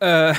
Äh.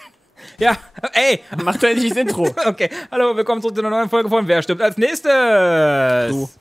ja, ey! Mach doch endlich das Intro. Okay, hallo, willkommen zurück zu einer neuen Folge von Wer stirbt als nächstes? Du.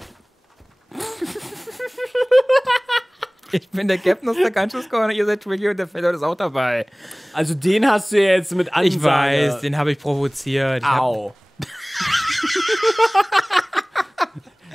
Ich bin der Captain aus der Gunschuss-Corner, ihr seid Twiggy und der Fellow ist auch dabei. Also den hast du jetzt mit Ansage. Ich weiß, den habe ich provoziert. Ich hab, Au.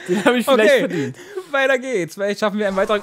den habe ich vielleicht okay, verdient. weiter geht's. Vielleicht schaffen wir einen weiteren...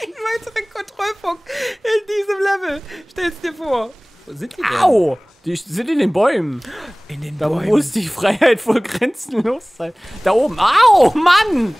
einen weiteren Kontrollpunkt in diesem Level. Stell's dir vor. Wo sind die denn? Au! Die sind in den Bäumen. In den Da Bäumen. muss die Freiheit wohl grenzenlos sein. Da oben. Au! Mann!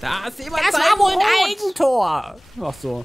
Da ist jemand Das war wohl ein. Eigentor. Ach so.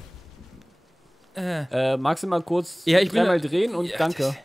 Äh, Äh, magst du mal kurz Ja, ich bin- dreimal drehen und Ja, danke.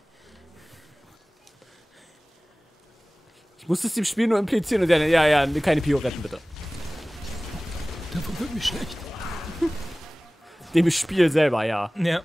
Ich muss es dem Spiel nur implizieren und dann, ja, ja, keine Pioretten bitte. davon wird mir schlecht. Dem Spiel selber, ja. Ja.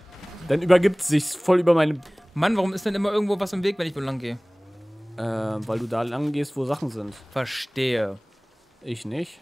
Dann übergibt es sich voll über meine. Mann, warum ist denn immer irgendwo was im Weg, wenn ich wo lang gehe? Äh, weil du da lang gehst, wo Sachen sind. Verstehe. Ich nicht.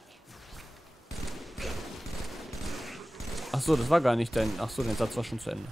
Ach so, das war gar nicht dein. Ach so, dein Satz war schon zu Ende.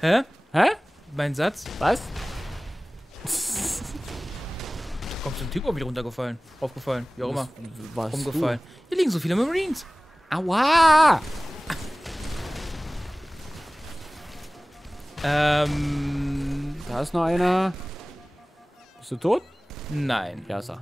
Hä? Hä? Mein Satz? Was? Da kommt so ein Typ auf mich runtergefallen. Aufgefallen. Wie auch immer. Was? Umgefallen. Hier liegen so viele Marines. Du? Aua! Ähm. Da ist noch einer. Bist du tot? Nein. Ja, ist er.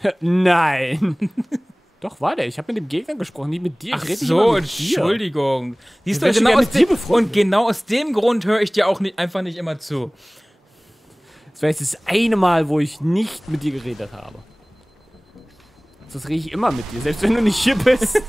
Nein! Doch, war der. Ich habe mit dem Gegner gesprochen, nicht mit dir. Ach ich so. Entschuldigung. Siehst du, genau aus mit dir dem, befreundet. und genau aus dem Grund höre ich dir auch nicht, einfach nicht immer zu. Das war jetzt das eine Mal, wo ich nicht mit dir geredet habe. Das rede ich immer mit dir, selbst wenn du nicht hier bist.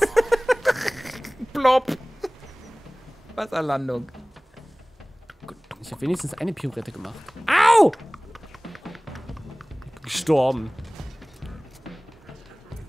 Plopp. Wasserlandung. Ich habe wenigstens eine Piorette gemacht. Au! Ich bin gestorben.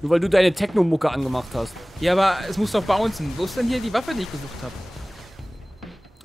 Nur weil du deine Techno-Mucke angemacht hast. Ja, aber es muss doch bouncen. Wo ist denn hier die Waffe, die ich gesucht habe?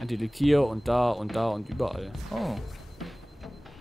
Die liegt hier und da und da und überall. Oh.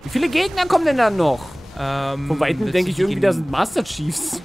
Wie viele Gegner kommen denn da noch? Ähm, Von Weitem denke ich irgendwie, gen- da sind Master Chiefs.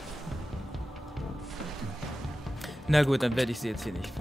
Na gut, dann werde ich sie jetzt hier nicht.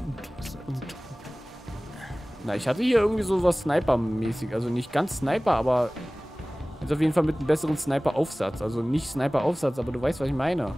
Na, ich hatte hier irgendwie so was Sniper-mäßig. Also nicht ganz Sniper, aber jetzt auf jeden Fall mit einem besseren Sniper-Aufsatz. Also nicht Sniper-Aufsatz, aber du weißt, was ich meine.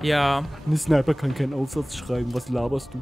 Ja. Ein Sniper kann keinen Aufsatz schreiben. Was laberst du?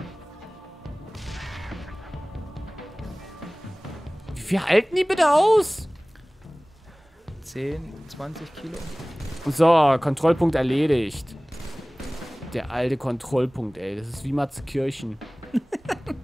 Wie viel halten die bitte aus? 10, 20 Kilo. So, Kontrollpunkt erledigt. Der alte Kontrollpunkt, ey. Das ist wie Matzekirchen.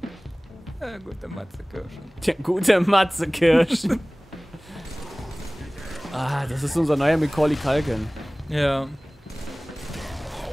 Ja, gute Matze Kirschen. Der gute Matzekirchen. ah, das ist unser neuer Macaulay Culkin. Ja.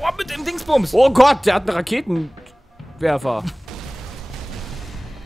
Oh, mit dem Dingsbums! Oh Gott, der hat einen Raketenwerfer.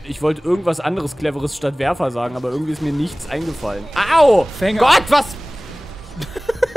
Ich wollte irgendwas anderes Cleveres statt Werfer sagen, aber irgendwie ist mir nichts eingefallen. Au! Fänger. Gott, was?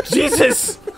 Jesus!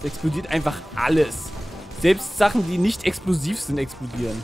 Es explodiert einfach alles. Selbst Sachen, die nicht explosiv sind, explodieren.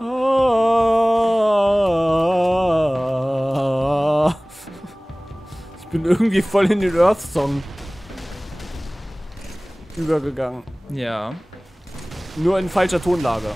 Ah. Ich bin irgendwie voll in den Earth-Song übergegangen. Ja. Nur in falscher Tonlage.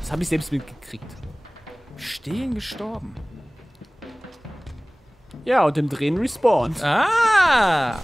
Das habe ich selbst mitgekriegt. Stehen gestorben. Ja, und im Drehen respawnt. Ah!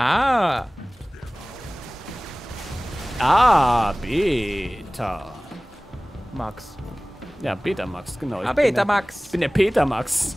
Ah! Ah, Beta. Max. Ja, Betamax, genau. Ich Ah, bin der- Betamax. Ich bin der Petamax.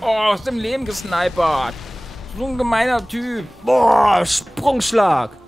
Oh, aus dem Leben gesnipert. So ein gemeiner Typ. Boah, Sprungschlag.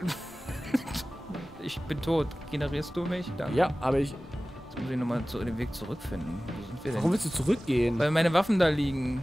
Ich bin tot. Generierst du mich? Danke. Ja, aber ich. Jetzt muss ich nochmal zu, den Weg zurückfinden. Wo sind wir denn? Warum willst du zurückgehen? Weil meine Waffen da liegen.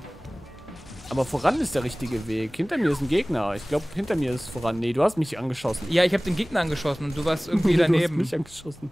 Aber voran ist der richtige Weg. Hinter mir ist ein Gegner. Ich glaube, hinter mir ist voran. Nee, du hast mich angeschossen. Ja, ich habe den Gegner angeschossen und du warst irgendwie Du hast daneben. mich angeschossen.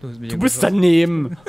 Du, hast mich Du bist angeschossen. daneben.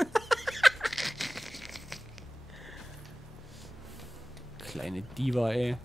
Kleine Diva, ey.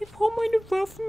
Ich brauche meine Waffen.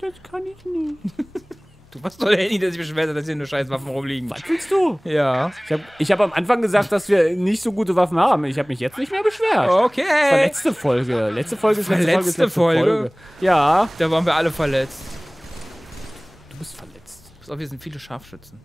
Das kann ich nicht. Du warst doch der Handy, der sich beschwert hat, dass hier nur scheiß Waffen rumliegen. Was willst du? Ja. Ich habe ich hab am Anfang gesagt, dass wir nicht so gute Waffen haben. Ich habe mich jetzt nicht mehr beschwert. Das war Okay. letzte Folge. Letzte Folge ist letzte, Folge. Ist Letzte letzte Folge? Folge. Ja. Da waren wir alle verletzt. Du bist verletzt. Pass auf, hier sind viele Scharfschützen.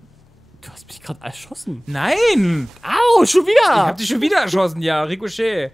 Du hast mich gerade erschossen. Nein! Au, schon wieder. Ich hab dich schon wieder erschossen, ja. Ricochet.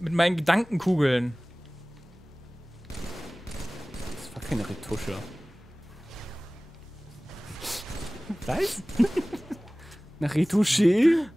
Mit meinen Gedankenkugeln. Das war keine Retusche. Was? Nach Retouché?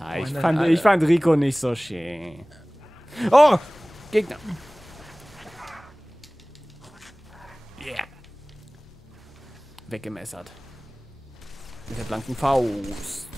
ah, ich, fand, ich fand Rico nicht so schön. Oh! Gegner. Yeah. Weggemessert. Mit der blanken Faust.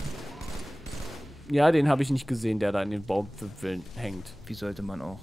Ja, den habe ich nicht gesehen, der da in den Baumwipfeln hängt. Wie sollte man auch?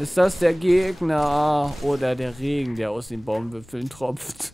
Ist das der Gegner oder der Regen, der aus den Baumwipfeln tropft?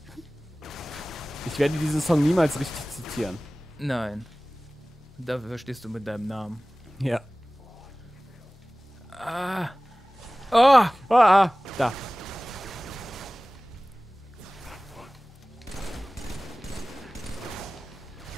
Ich werde diesen Song niemals richtig zitieren. Nein. Dafür stehst du mit deinem Namen. Ja. Oh! Ah, da.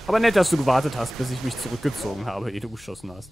Aber nett, dass du gewartet hast, bis ich mich zurückgezogen habe, ehe du geschossen hast.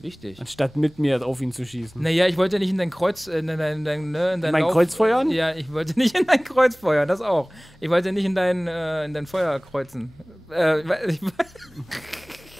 Wichtig. Anstatt mit mir auf ihn zu schießen. Naja, ich wollte nicht in dein Kreuz, äh, in dein, in dein, ne, in dein mein Lauf- Kreuz feuern? Ja, ich wollte nicht in dein Kreuz feuern, das auch. Ich wollte nicht in dein, äh, in dein Feuer kreuzen. Äh, ich,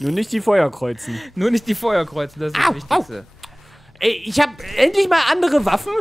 Nur nicht die Feuer kreuzen. nur nicht die Feuer kreuzen, das ist Au, das Wichtigste. Ey, ich habe endlich mal andere Waffen.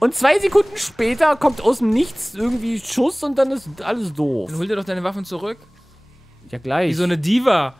Und zwei Sekunden später kommt aus dem Nichts irgendwie Schuss und dann ist alles doof. Dann hol dir doch deine Waffen zurück. Ja, gleich. Wie so eine Diva.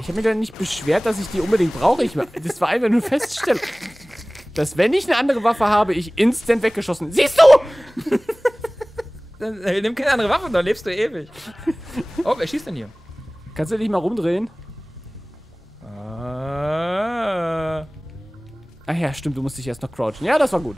Ich habe mich dann nicht beschwert, dass ich die unbedingt brauche. Ich, das war einfach nur Feststellung. Dass wenn ich eine andere Waffe habe, ich instant weggeschossen. Siehst du? Dann äh, nimm keine andere Waffe, dann lebst du ewig. Oh, wer schießt denn hier? Kannst du dich mal rumdrehen? Ah. Ach ja, stimmt, du musst dich erst noch crouchen. Ja, das war gut.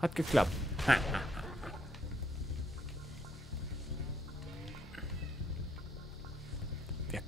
Hat geklappt.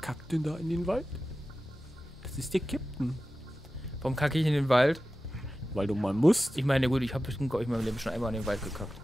Kackt denn da in den Wald? Das ist der Captain. Warum kacke ich in den Wald? Weil du mal musst. Ich meine, gut, ich habe bestimmt in meinem Leben schon einmal in den Wald gekackt.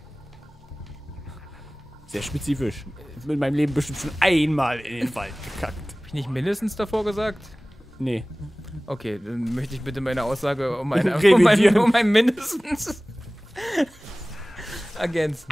Sehr spezifisch. In meinem Leben bestimmt schon einmal in den Wald gekackt. Habe ich nicht mindestens davor gesagt? Nee. Okay, dann möchte ich bitte meine Aussage um ein, um ein, um ein mindestens ergänzen.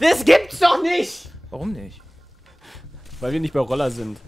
Das gibt's doch nicht! Warum nicht? Weil wir nicht bei Roller sind.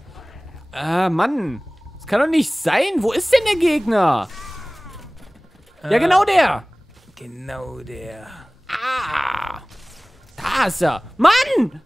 Ah, Mann. Das kann doch nicht sein. Wo ist denn der Gegner? Ja, genau der. Genau der. Ah. Da ist er. Mann!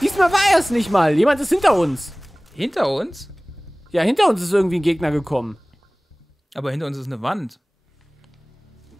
Diesmal war er es nicht mal. Jemand ist hinter uns. Hinter uns? Ja, hinter uns ist irgendwie ein Gegner gekommen. Aber hinter uns ist eine Wand.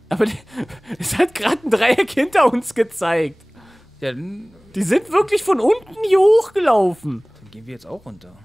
Aber die, es hat gerade ein Dreieck hinter uns gezeigt. Ja, Die sind wirklich von unten hier hochgelaufen. Gehen wir jetzt auch runter.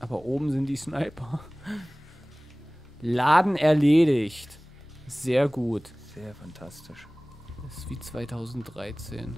Aber oben sind die Sniper. Laden erledigt. Sehr gut. Sehr fantastisch. Das ist wie 2013.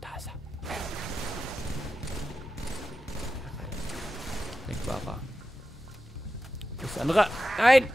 Da ist er. Weg war er. Das andere. Nein!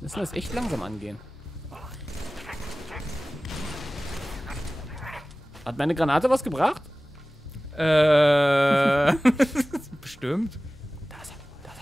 Müssen das echt langsam angehen. Hat meine Granate was gebracht? Äh. bestimmt. Da ist er. Da ist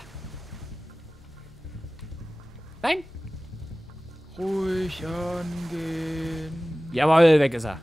er. Nein! Ruhig angehen. Jawohl, weg ist er.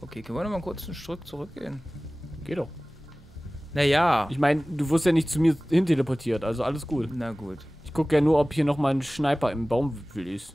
Okay, können wir noch mal kurz einen Stück zurückgehen? Geht doch. Naja. Ich meine, du wirst ja nicht zu mir hin teleportiert, also alles gut. Na gut. Ich gucke ja nur, ob hier nochmal ein Sniper im Baumwipfel ist.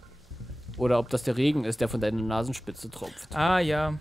Oder ob das der Regen ist, der von deiner Nasenspitze tropft. Ah, ja.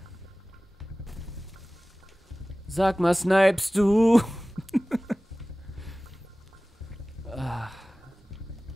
Sag mal, snipest du? Ah.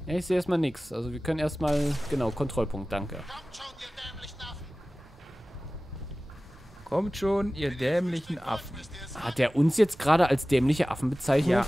ja, ich sehe erstmal nichts. Also wir können erstmal, genau, Kontrollpunkt, danke. Kommt schon, ihr dämlichen Affen. Hat der uns jetzt gerade als dämliche Affen bezeichnet? Ja.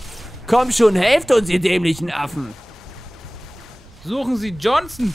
Komm schon, helft uns, ihr dämlichen Affen! Suchen Sie Johnson!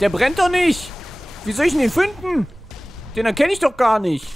Der brennt doch nicht. Wie soll ich den finden? Den erkenne ich doch gar nicht.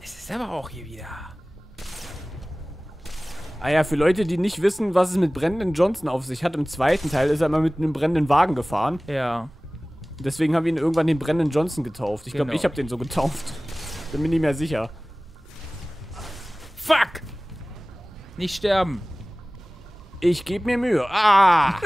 Es ist aber auch hier wieder. Ah ja, für Leute, die nicht wissen, was es mit Brandon Johnson auf sich hat, im zweiten Teil ist er immer mit einem brennenden Wagen gefahren. Ja. Deswegen haben wir ihn irgendwann den Brandon Johnson getauft. Ich glaube, Genau. ich habe den so getauft. Bin mir nicht mehr sicher. Fuck! Nicht sterben. Ich gebe mir Mühe. Ah!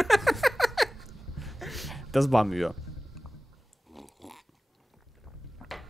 das war Mühe.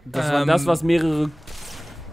Das war Ähm. das, was mehrere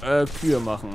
äh, Kühe machen.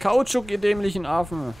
Kautschuk, ihr dämlichen Affen.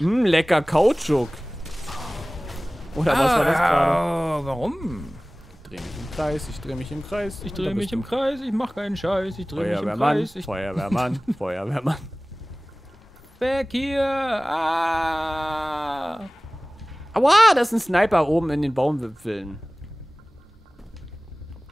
Mm, lecker Kautschuk. Oder was war das gerade? Ah, warum? Ich drehe mich im Kreis, ich drehe mich im Kreis. Ich drehe mich im Kreis, ich mach keinen Scheiß, ich drehe mich im Kreis. Ich Feuerwehrmann, Feuerwehrmann. weg hier. Ah. Aua, das ist ein Sniper oben in den Baumwipfeln.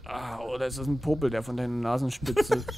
Ah, oder ist das ein Popel, der von deiner Nasenspitze...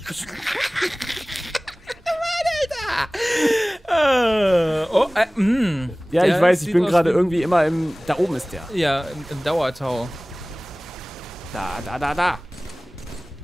Äh, oh, äh, mh. ja, Der ich weiß, ich bin gerade wie- irgendwie immer im... Da oben ist der. Ja, im, im Dauertau. Da, da, da, da.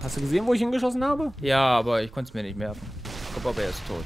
Hast du gesehen, wo ich hingeschossen habe? Ja, aber ich konnte es mir nicht merken. Ich glaube, aber er ist tot.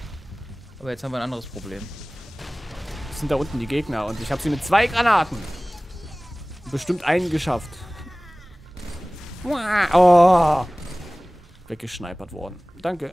Aber jetzt haben wir ein anderes Problem. Das sind da unten die Gegner und ich habe sie mit zwei Granaten. Bestimmt einen geschafft. Oh. Weggeschneipert worden. Danke.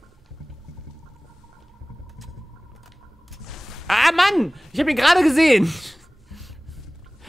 Ah, Mann! Ich habe ihn gerade gesehen.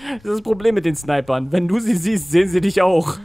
Das ist das Problem mit den Snipern. Wenn du sie siehst, sehen sie dich auch.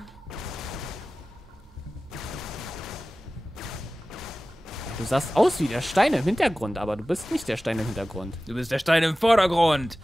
Du sahst aus wie der Stein im Hintergrund, aber du bist nicht der Stein im Hintergrund. Du bist der Stein im Vordergrund.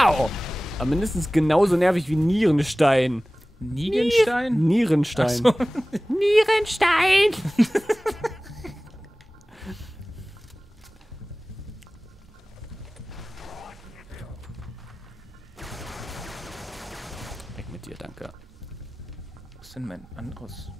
Au! Aber mindestens genauso nervig wie Nierenstein. Nierenstein. Ach so. Nierenstein! Weg mit dir, danke. Was ist denn mein anderes?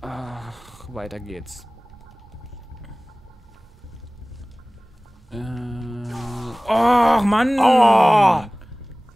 Ach, weiter geht's. Äh, Och, Mann! oh!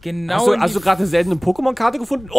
Genau. Hast du, hast du gerade eine seltene Pokémon-Karte gefunden? Oh!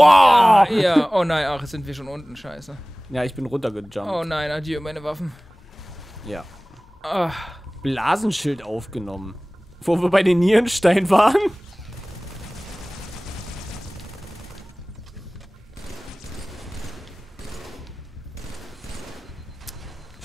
Ja, oh nein, ach, jetzt sind wir schon unten, scheiße. Ja, ich bin runtergejumpt. Oh nein, adieu, meine Waffen. Ja. Ah, Blasenschild aufgenommen. Wo wir bei den Nierenstein waren?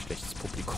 Schlechtes Publikum.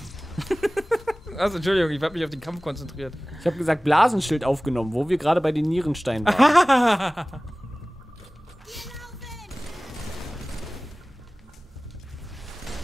also, Entschuldigung, ich habe mich auf den Kampf konzentriert. Ich habe gesagt Blasenschild aufgenommen, wo wir gerade bei den Nierenstein waren.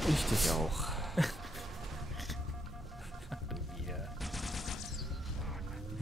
ich dich auch.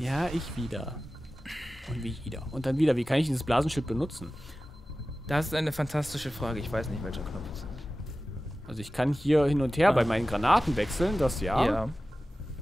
Ja, ich wieder. Und wie wieder. Und dann wieder. Wie kann ich dieses Blasenschild benutzen? Das ist eine fantastische Frage. Ich weiß nicht, welcher Knopf es ist. Also ich kann hier hin und her Ah. bei meinen Granaten wechseln, das ja. Ja.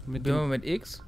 Mit, dem, mit X?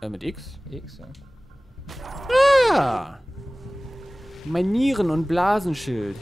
äh, mit X. X, ja. Ah! Mein Nieren- und Blasenschild.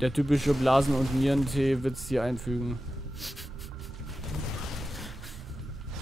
Der typische Blasen- und Nierentee-Witz hier einfügen.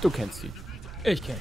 Du kennst sie. Ich kenne.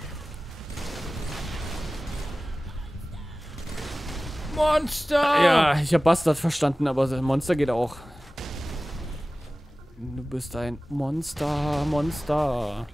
Monster! Ja, ich habe Bastard verstanden, aber Monster geht auch. Du bist ein Monster, Monster.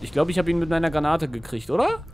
Ich glaube, ich habe ihn mit meiner Granate gekriegt, oder?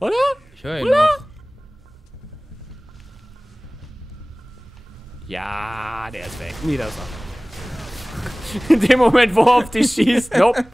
Oder? Ich höre ihn noch. Ja, der ist weg. Er. In dem Moment, wo er auf dich schießt. Nope.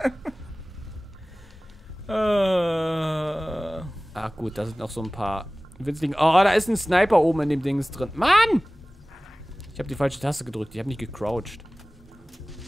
Äh, Ah, gut, da sind noch so ein paar Winzlinge. Oh, da ist ein Sniper oben in dem Dings drin. Mann! Ich habe die falsche Taste gedrückt. Ich habe nicht gecrouched.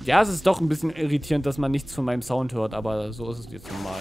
Ja, es ist doch ein bisschen irritierend, dass man nichts von meinem Sound hört, aber so ist es jetzt normal.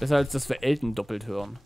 Besser als dass wir Elton doppelt hören.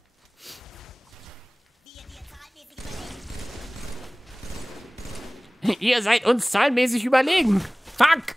Ihr seid uns zahlenmäßig überlegen. Fuck!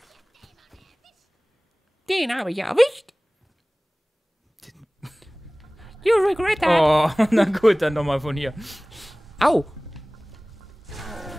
Den habe ich erwischt. You regret that. Oh, na gut, dann nochmal von hier. Au.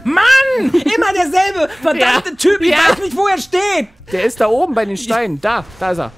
Mann! Immer derselbe verdammte Ja. Typ. Ich Ja. weiß nicht, wo er steht. Der ist da oben bei den Steinen. Da, da ist er.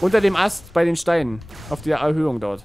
Unter dem Ast bei den Steinen. Auf der Erhöhung dort.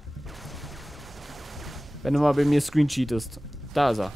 Wenn du mal bei mir screensheetest. Da ist er.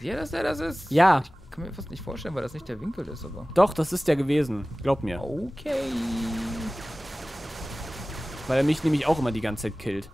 Ja, dass der das ist? Ja, Ich kann mir fast nicht vorstellen, weil das nicht der Winkel ist, aber. doch, das ist der gewesen. Glaub mir. Okay. Weil er mich nämlich auch immer die ganze Zeit killt.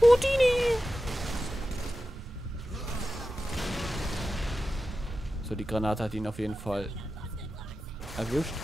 Houdini. So, die Granate hat ihn auf jeden Fall erwischt.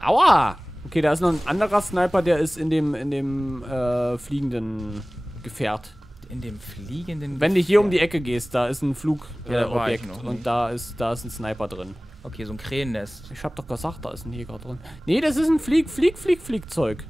Aua! Okay, da ist noch ein anderer Sniper, der ist in dem, in dem äh, fliegenden Gefährt. In dem fliegenden. Wenn du hier um die Ecke gehst, da ist ein Flugobjekt Ja, äh, und da ist, da ist ein Sniper drin. Okay, so ein Krähennest. Ich hab doch gesagt, da ist ein Jäger drin. Nee, das ist ein Flieg, Flieg, Flieg, Fliegzeug.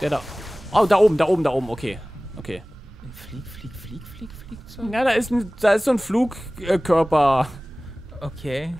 Der da. Oh, da oben, da oben, da oben. Okay. Okay. Ein Flieg, Flieg, Flieg, Flieg, Fliegzeug? Ja, da ist ein, da ist so ein Flugkörper. Okay.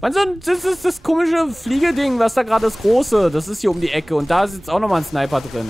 Mann, so ein, das ist das komische Fliegeding, was da gerade das große. Das ist hier um die Ecke. Und da ist jetzt auch nochmal ein Sniper drin.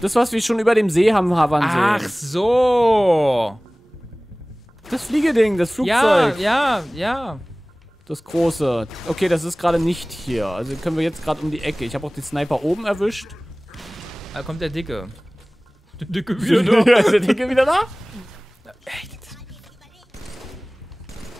Das, was wir schon über dem See haben, haben Ach sehen. so. Das Fliegeding, das Ja, Flugzeug. ja, ja. Das große. Okay, das ist gerade nicht hier. Also können wir jetzt gerade um die Ecke. Ich habe auch die Sniper oben erwischt. Da kommt der Dicke. Der Dicke ist der Dicke wieder da?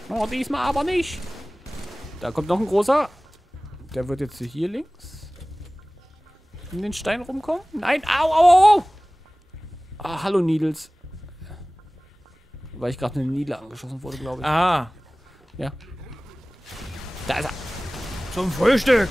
Oh, diesmal aber nicht. Da kommt noch ein großer. Der wird jetzt hier links in den Stein rumkommen. Nein, au, au, au, au. Ah, hallo Needles. Weil ich gerade eine Needle angeschossen wurde, glaube ich. Ah, Ja. Da ist er. zum Frühstück.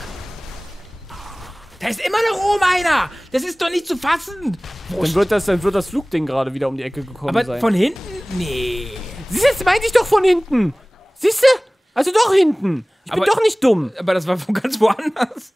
Da ist immer noch oben einer. Das ist doch nicht zu fassen. Dann wird das, dann wird das Flugding gerade wieder um die Ecke gekommen Aber sein. von hinten? Nee. Siehst du, das meinte ich doch von hinten. Siehst du? Also doch hinten. Ich bin Aber- doch nicht dumm. Aber das war von ganz woanders.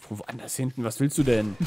Von woanders hinten? Was willst du denn?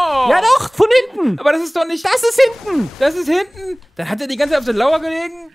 Oh. Ja doch, von hinten. Aber das ist doch nicht. Das ist hinten. Das ist hinten. Dann hat er die ganze Zeit auf der Lauer gelegen.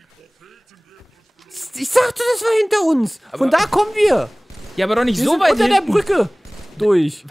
Ich sagte, das war hinter uns. Von da kommen wir. Ja, aber doch nicht Wir so weit unter hinten. der Brücke durch.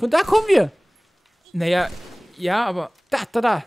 Von da kommen wir. Naja, ja, aber. Da, da, da.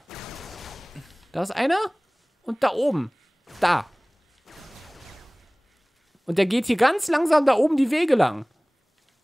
Da ist einer. Und da oben. Da. Und der geht hier ganz langsam da oben die Wege lang.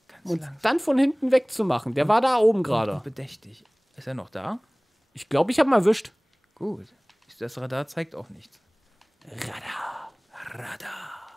Ganz Und langsam dann von hinten wegzumachen. Der war da oben und gerade. bedächtig. Ist er noch da? Ich glaube, ich habe mal erwischt. Gut. Das Radar zeigt auch nichts. Radar. Radar.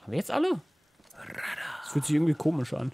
Haben wir jetzt alle? Das fühlt sich irgendwie komisch an.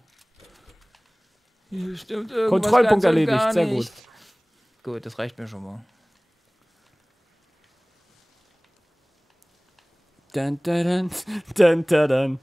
Hier stimmt irgendwas Kontrollpunkt und erledigt, sehr nicht. Gut, das reicht mir schon mal. Dun, dun, dun, dun.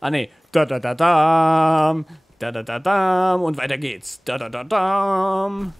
Ah, nee. Da, da, da, dam. Da, da, da, dam. Und weiter geht's. Da, da, da, dam.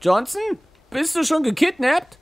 Johnson, bist du schon gekidnappt?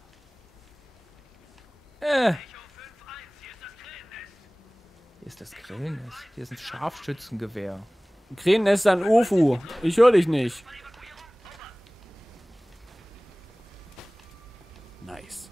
Äh. Hier ist das Grillnest. Hier ist ein Scharfschützengewehr. Krähennest an UFU. Ich höre dich nicht. Nice.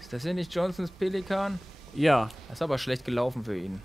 Ist das hier nicht Johnsons Pelikan? Ja, Das ist aber schlecht gelaufen für ihn.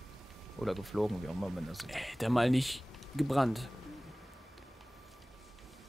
Oder geflogen, wie auch immer man das so. hätte er mal nicht gebrannt.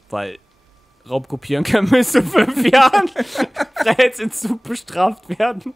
Weil Raubkopieren kann bis zu fünf Jahren Freiheitsentzug bestraft werden.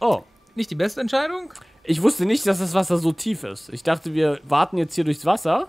Oh, Nicht die beste Entscheidung? ich wusste nicht, dass das Wasser so tief ist. Ich dachte, wir warten jetzt hier durchs Wasser.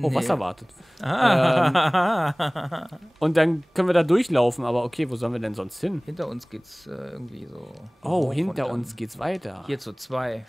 Oh, Nee. Wasser wartet. Ah. Und dann können wir da durchlaufen. Aber okay, wo sollen wir denn sonst hin? Hinter uns geht's äh, irgendwie so. Oh, hinter uns geht's weiter. Hier zu zwei.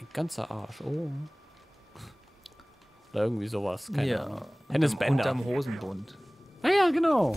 Ein ganzer Arsch. Oh. Oder irgendwie sowas. Keine Hier. Ahnung. Hennes unterm, Bender. unterm Hosenbund. Ah ja, genau.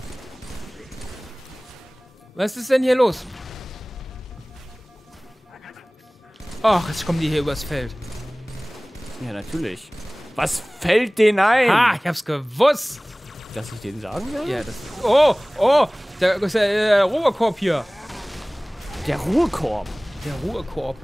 Was ist denn hier los? Ach, jetzt kommen die hier übers Feld. Ja, natürlich. Was fällt denen ein? Ah, ich hab's gewusst. Dass ich denen sagen soll? Ja, das. Oh, oh, da ist der, der Robocop hier. Der Ruhekorb. Der Ruhekorb.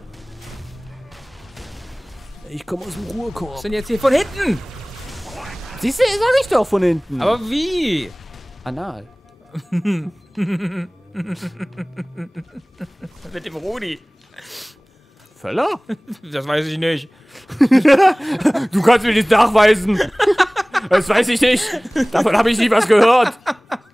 Ich komme aus dem Was Ruhekorb. ist denn jetzt hier von hinten? Siehst du, sag ich doch von hinten. Aber wie? Anal. Mit dem Rudi. Völler? Das weiß ich nicht. Du kannst mir das nachweisen. Das weiß ich nicht. Davon habe ich nie was gehört.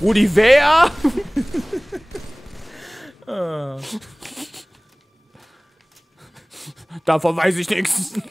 Rudi wer? Davon weiß ich nichts.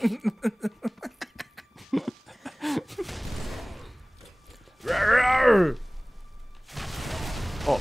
Oh,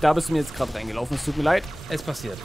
da bist du mir jetzt gerade reingelaufen. Es tut mir leid. Es passiert.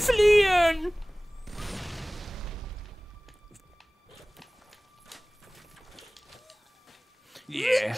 Fliehen! Yeah.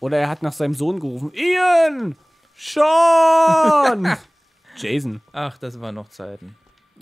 Oder er hat nach seinem Sohn gerufen. Ian! Sean! Jason. Ach, das waren noch Zeiten.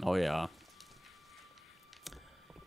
Oh ja.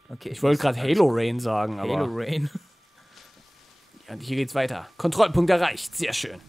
Okay. Ich wollte gerade Halo Rain sagen, aber Halo Rain. Und hier geht's weiter. Kontrollpunkt erreicht. Sehr schön.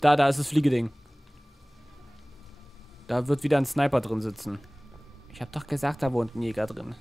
Da, da ist das Fliegeding. Da wird wieder ein Sniper drin sitzen. Ich hab doch gesagt, da wohnt ein Jäger drin.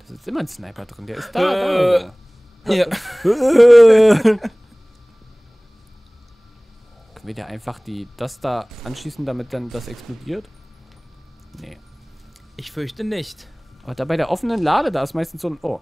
Da sitzt immer ein Sniper drin. Der ist da. Äh. Ja. da. Können wir da einfach die, das da anschießen, damit dann das explodiert? Nee. Ich fürchte nicht. Aber da bei der offenen Lade, da ist meistens so ein. Oh.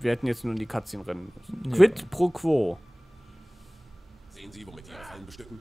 Wir hätten jetzt nur in die Cutscene rennen müssen. Ja. Quid pro quo. Sehen Sie, womit Ihre Fallen bestücken?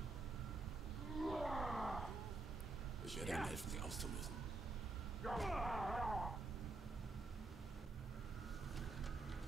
Ich werde Ihnen helfen, sie auszulösen.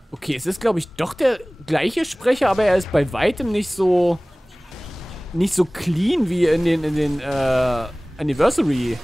Okay, es ist, glaube ich, doch der gleiche Sprecher, aber er ist bei weitem nicht so. nicht so clean wie in den, in den, äh, Anniversary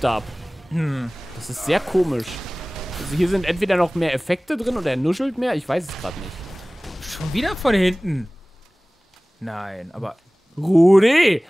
Dub. Das ist sehr komisch. Also hier sind entweder noch mehr Effekte drin oder er nuschelt mehr, ich weiß es gerade nicht. Schon wieder von hinten. Nein, aber Rudi!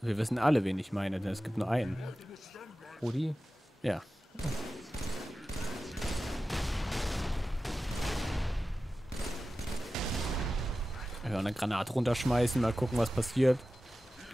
Wir wissen alle, wen ich meine, denn es gibt nur einen. Rudi. Ja. Ja, eine Granate runterschmeißen, mal gucken, was passiert.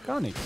Gar nichts.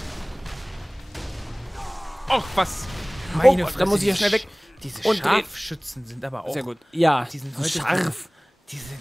Och, was? Meine Oh, Fresse, da muss ich ja schnell weg. Diese Und. Scharfschützen sind aber auch. Sehr gut. Ja, Die sind heute scharf. Die sind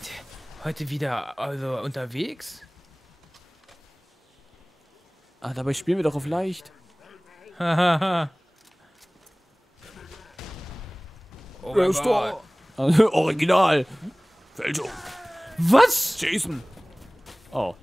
heute wieder also unterwegs. Ah, dabei spielen wir doch auf leicht. Hahaha. oh mein Gott. Also, Original. Fälschung. Was? Jason. Oh.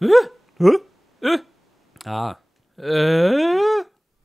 Hä? Hä? Ah. Äh?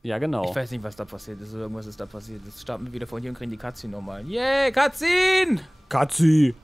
Ja, genau. Ich weiß nicht, was da passiert ist. Irgendwas ist da passiert. Jetzt starten wir wieder von hier und kriegen die Cutscene nochmal. Yay, Cutscene! Katzi.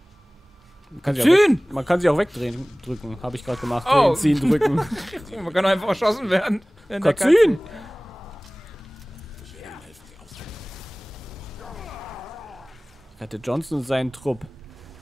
Man kann, sie auch Schön. weg, man kann sie auch wegdrehen, drücken. Habe ich gerade gemacht. Oh. Ziehen, drücken. Man kann einfach erschossen werden. Katzin. Hatte Johnson und seinen Trupp.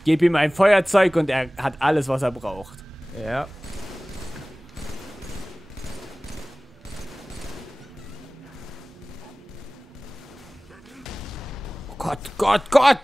Gib ihm ein Feuerzeug und er hat alles, was er braucht. Ja. Gott, Gott, Gott!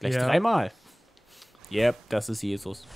Gleich Ja. dreimal. Yep, das ist Jesus.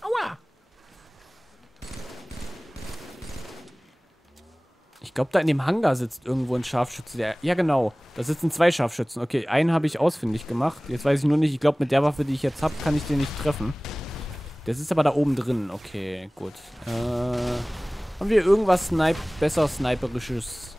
Aua! Ich glaube, da in dem Hangar sitzt irgendwo ein Scharfschütze. Der, ja, genau. Da sitzen zwei Scharfschützen. Okay, einen habe ich ausfindig gemacht. Jetzt weiß ich nur nicht. Ich glaube, mit der Waffe, die ich jetzt habe, kann ich den nicht treffen. Der sitzt aber da oben drin. Okay, gut. Äh, haben wir irgendwas Snipe besser Sniperisches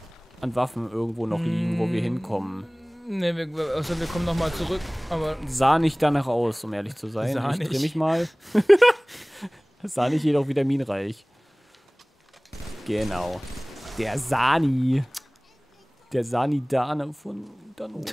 an Waffen irgendwo noch liegen, wo wir hinkommen? Ne, wir, außer wir kommen nochmal zurück. Aber Sah nicht danach aus, um ehrlich zu sein. Sah ich drehe nicht. mich mal. Sah nicht jedoch vitaminreich. Genau. Der Sani. Der Sani Dane von Danone.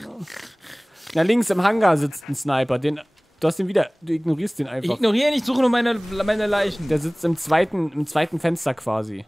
Na, links im Hangar sitzt ein Sniper. Den, du hast den wieder. Du ignorierst den ich einfach. ignoriere nicht, suche nur meine, meine Leichen. Der sitzt im zweiten, im zweiten Fenster quasi.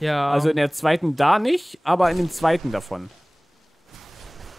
Ja. Also in der zweiten da nicht, aber in dem zweiten davon.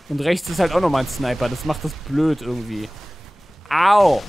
Und rechts ist halt auch nochmal ein Sniper. Das macht das blöd irgendwie. Au!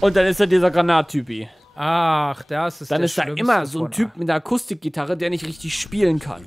Und dann ist da dieser Granattypi. Ach, das ist Dann der ist da immer so ein Typ mit einer Akustikgitarre, der nicht richtig spielen kann.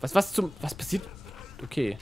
Was, was zum, was passiert? Okay.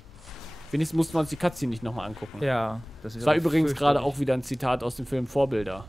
Wenigstens mussten wir uns die Cutscene nicht nochmal angucken. Ja, das Das war übrigens gerade auch wieder ein Zitat aus dem Film Vorbilder,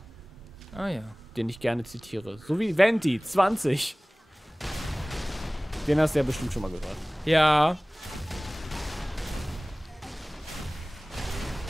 Ah ja. den ich gerne zitiere. So wie Venti, 20. Den hast du ja bestimmt schon mal gehört. Ja.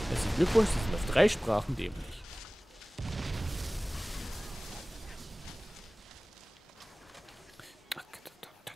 Herzlichen Glückwunsch, sie sind auf drei Sprachen dämlich.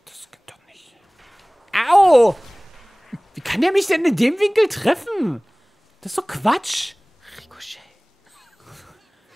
Das geht doch nicht. Au! Wie kann der mich denn in dem Winkel treffen? Das ist doch Quatsch. Ricochet.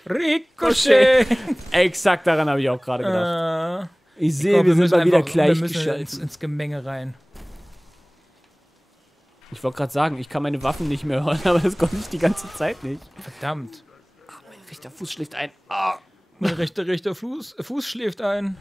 Ricochet. Exakt daran habe ich auch gerade gedacht. Ich sehe, glaub, wir sind mal wieder einfach- wir müssen ins, ins Gemenge rein. Ich wollte gerade sagen, ich kann meine Waffen nicht mehr hören, aber das konnte ich die ganze Zeit nicht. Verdammt. Rechter Fuß schläft ein. Ah, Mein rechter, rechter Fuß, Fuß schläft ein.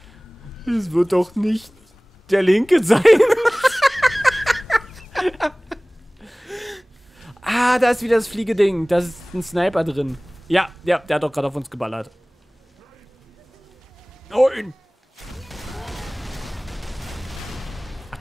es wird doch nicht der linke sein. ah, da ist wieder das Fliegeding. Da ist ein Sniper drin. Ja, ja, der hat doch gerade auf uns geballert. Nein!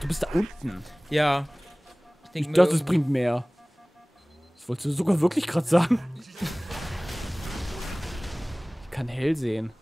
Du bist da unten. Ja. Ich, denk Ich mir dachte, es bringt mehr. Das wolltest du sogar wirklich gerade sagen. Ich kann hell sehen.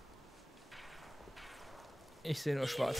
Ich sehe nur schwarz.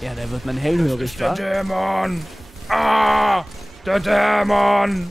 Ja, da wird man hellhörig, Der wa? Dämon! Ah! Der Dämon!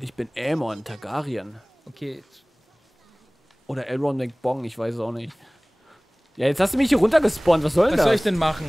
Ich bin Aemon Targaryen. Okay, Oder Elrond McBong, ich weiß es auch nicht. Ja, jetzt hast du mich hier runtergespawnt. Was soll denn was das? soll ich denn machen?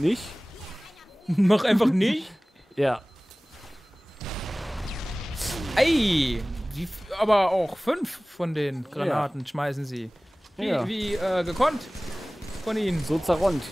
Nicht? Mach einfach nicht. Ja. Ei! Wie, f- aber auch fünf von den Granaten schmeißen sie. Wie, Ja. wie äh, gekonnt von ihnen. So zerrond.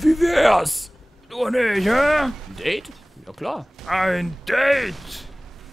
Wie wär's? Du nicht, hä? Ein Date? Ja klar. Ein Date!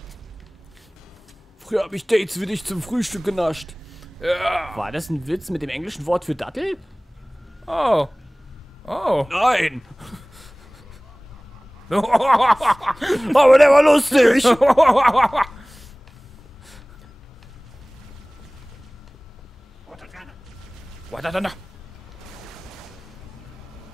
Früher habe ich Dates wie dich zum Frühstück genascht. Ja. War das ein Witz mit dem englischen Wort für Dattel? Oh. Oh. Nein. Aber der war lustig.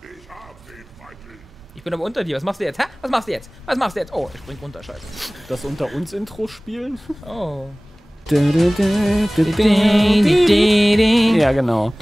Ich bin aber unter dir. Was machst du jetzt? Hä? Was machst du jetzt? Was machst du jetzt? Oh, ich spring runter, scheiße. Das unter uns Intro spielen? Oh. Ja, genau.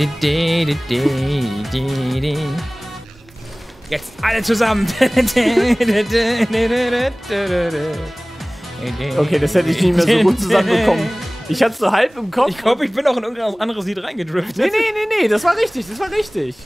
Jetzt alle zusammen. Okay, das hätte ich nicht mehr so gut zusammenbekommen. Ich hatte so halb im Kopf. Ich glaube, ich bin auch in irgendein anderes Lied reingedriftet. Nee, nee, nee, nee, das war richtig, das war richtig.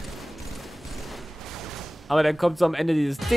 Aber dann kommt so am Ende dieses... Das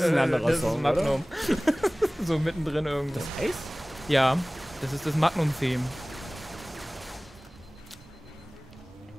ist ein anderer Song, Das ist Magnum. so mittendrin irgendwo. Das Eis? Ja, das ist das Magnum-Theme.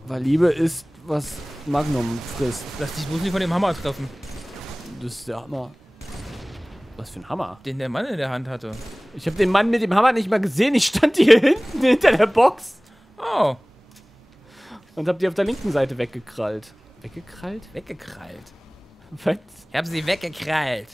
Weil Liebe ist, was Magnum frisst. Lass dich bloß nicht von dem Hammer treffen. Das ist der Hammer. Was für ein Hammer. den der Mann in der Hand hatte. Ich habe den Mann mit dem Hammer nicht mal gesehen. Ich stand hier hinten hinter der Box Oh, und hab die auf der linken Seite weggekrallt. Weggekrallt? weggekrallt. Was? Ich hab sie weggekrallt.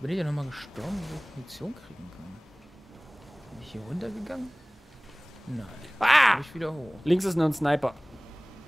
Bin ich ja nochmal gestorben, wo ich Munition kriegen kann? Bin ich hier runtergegangen? Nein. Ah! Bin ich wieder hoch. Links ist noch ein Sniper.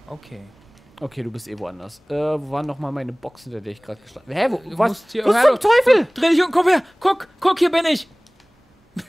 Okay. Okay, du bist eh woanders. Äh, wo waren noch mal meine Boxen, hinter der ich gerade gestanden Hä, wo, Du was? hier- was zum Teufel? Dreh dich um, komm her! Guck, guck, hier bin ich!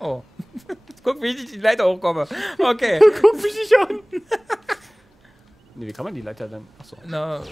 Oh. guck, wie ich die Leiter hochkomme. Okay. Guck mich nicht an. nee, wie kann man die Leiter denn? Achso. Na, so.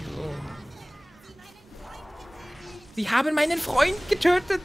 Sie haben meinen Freund getötet!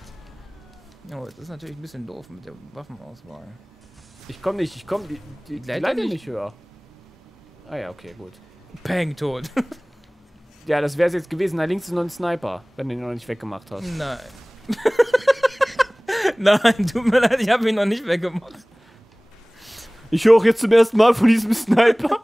Oh, das ist natürlich ein bisschen doof mit der Waffenauswahl. Ich komm nicht, ich komm die, die, die Leiter Leiter, nicht? nicht höher. Ah ja, okay, gut. Peng, tot. Ja, das wäre es jetzt gewesen. Da links ist noch ein Sniper, wenn du ihn noch nicht weggemacht hast. Nein. Nein, tut mir leid, ich habe ihn noch nicht weggemacht. Ich höre auch jetzt zum ersten Mal von diesem Sniper.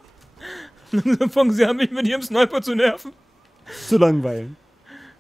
Fangen Sie an, mich mit Ihrem Sniper zu nerven. zu langweilen.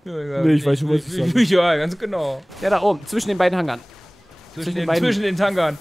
Ja, egal. Nee, ich weiß schon, was ich sage. Ja, ganz genau. Ja, da oben, zwischen den beiden Hangern. Zwischen, Zwischen den, beiden- zwischen den Tankern.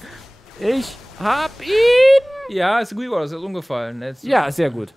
Ich hab ihn! Ja, ist gut, das ist umgefallen. Jetzt, Ja, sehr gut.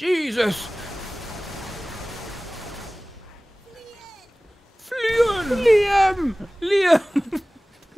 Jesus! Fliehen! Liam! Liam!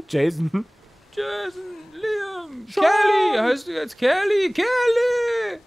Jason. Jason! Liam! Kelly! Heißt du jetzt Kelly? Kelly!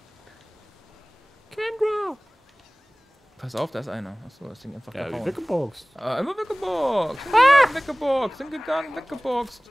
Kendra. Pass auf, da ist einer. Achso, das Ding einfach Ja, gehauen. weggeboxt. Ah, immer weggeboxt. Ah! Weggeboxt. Sind gegangen, weggeboxt.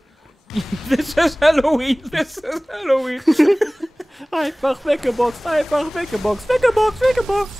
This is Halloween. This is Halloween. Einfach weggeboxt, einfach weggeboxt, weggeboxt, weggeboxt.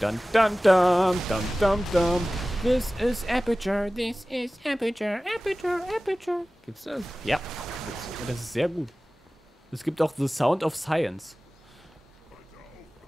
Dun dun dun dun dun dun. This is Aperture, this is Aperture, Aperture, Aperture. Gibt's das? Ja, das ist sehr gut. Es gibt auch The Sound of Science.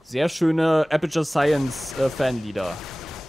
Sehr schöne Aperture Science äh, Fanlieder.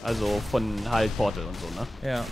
Also von halt Portal und so, ne? Ja.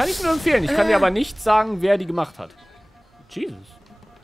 Kann ich nur empfehlen. Ich kann dir aber nicht sagen, wer die gemacht hat. Jesus.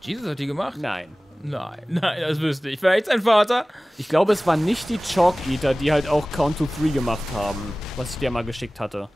Jesus hat die gemacht? Nein. Nein, nein, das wüsste ich. Vielleicht sein Vater. Ich glaube, es waren nicht die Chalk Eater, die halt auch Count to Three gemacht haben, was ich dir mal geschickt hatte.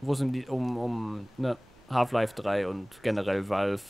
Wo es um, die, um, um ne, Half-Life 3 und generell Valve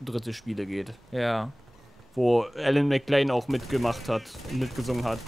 dritte Spiele geht. Ja. Wo Alan McLean auch mitgemacht hat, mitgesungen hat.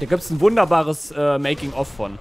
Da gibt es ein wunderbares äh, Making-of von.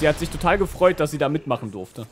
Sie hat sich total gefreut, dass sie da mitmachen durfte.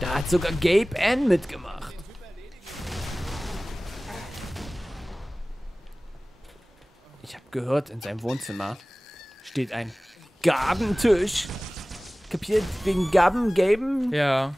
Da hat sogar Gabe Ann mitgemacht. Ich habe gehört, in seinem Wohnzimmer steht ein Gabentisch. Kapiert? Wegen Gaben, Gaben? Ja.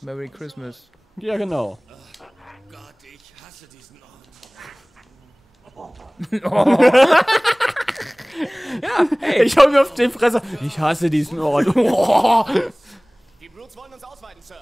Merry Christmas. Ja, genau. Gott, ich hasse diesen Ort. Ich hau mir auf den Fresser. Ich hasse diesen Ort. Oh. Die Brutes wollen uns ausweiten, Sir.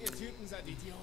Ihr Typen seid Idioten.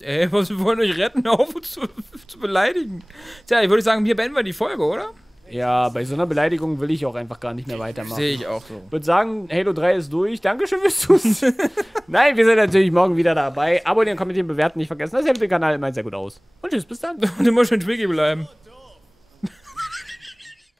Ey, was, wir wollen euch retten, auf uns zu, zu beleidigen. Tja, ich würde sagen, hier beenden wir die Folge, oder? Ja, bei so einer Beleidigung will ich auch einfach gar nicht mehr weitermachen. Sehe ich auch so. Ich würde sagen, Halo 3 ist durch. Dankeschön fürs Zuhören. Nein, wir sind natürlich morgen wieder dabei. Abonnieren, kommentieren, bewerten, nicht vergessen. Das hilft dem Kanal immer sehr gut aus. Und tschüss, bis dann. Und immer schön Twiggy bleiben.